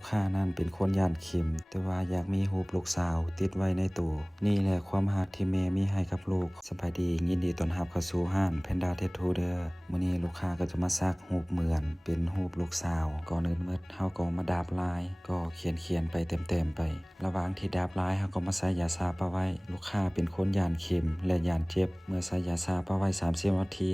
กค้านั่นเป็นคนย่านเข็ม แต่ว่าอยากมีรูปลูกสาว ติดไว้ในตู้นี่แหละความรักที่แม่มีให้กับลูกสบายดียินดีต้อนรับเข้าสู่ห้าน Panda Tattoo เด้อมื้อนี้ลูกค้าก็จะมาซักรูปเหมือน เป็นรูปลูกสาว ก่อนอื่นหมดเฮาก็มาดาบลาย ก็เขียนเขียนไปเต็มๆไป ระหว่างที่ดาบลายเฮาก็มาใส่ยาซาปะไว้ ลูกค้าเป็นคนย่านเข็ม และย่านเจ็บ เมื่อใส่ยาซาปะไว้30นาที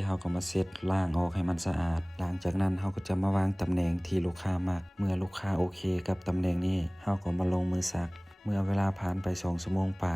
เฮาก็มาเช็ดล้างออกให้มันสะอาด หลังจากนั้นเฮาก็จะมาวางตำแหน่งที่ลูกค้ามักเมื่อลูกค้าโอเคกับตำแหน่งนี้เฮาก็มาลงมือซัก เมื่อเวลาผ่านไปสองชั่วโมงไป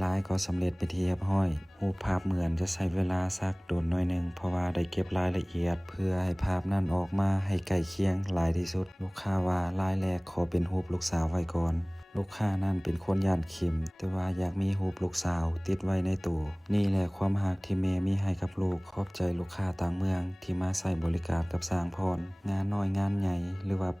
ลายก็สำเร็จไปเทียบห้อยรูปภาพเหมือนจะใช้เวลาซักโดนหน่อยหนึ่งเพราะว่าได้เก็บรายละเอียด เพื่อให้ภาพนั่นออกมาให้ใกล้เคียงหลายที่สุด ลูกค้าว่าลายแรกขอเป็นรูปลูกสาวไว้ก่อน ลูกค้านั่นเป็นคนย่านเข็ม แต่ว่าอยากมีหูปลูกสาว ติดไว้ในตัวนี่แหละความหักที่เมมีให้กับลูกขอบใจลูกค้าต่างเมือง ที่มาใส่บริการกับสร้างพร งานน้อยงานใหญ่หรือว่าเ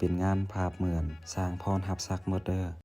ป็นงานภาพเหมือน สร้างพรหับซักเมดเด้อ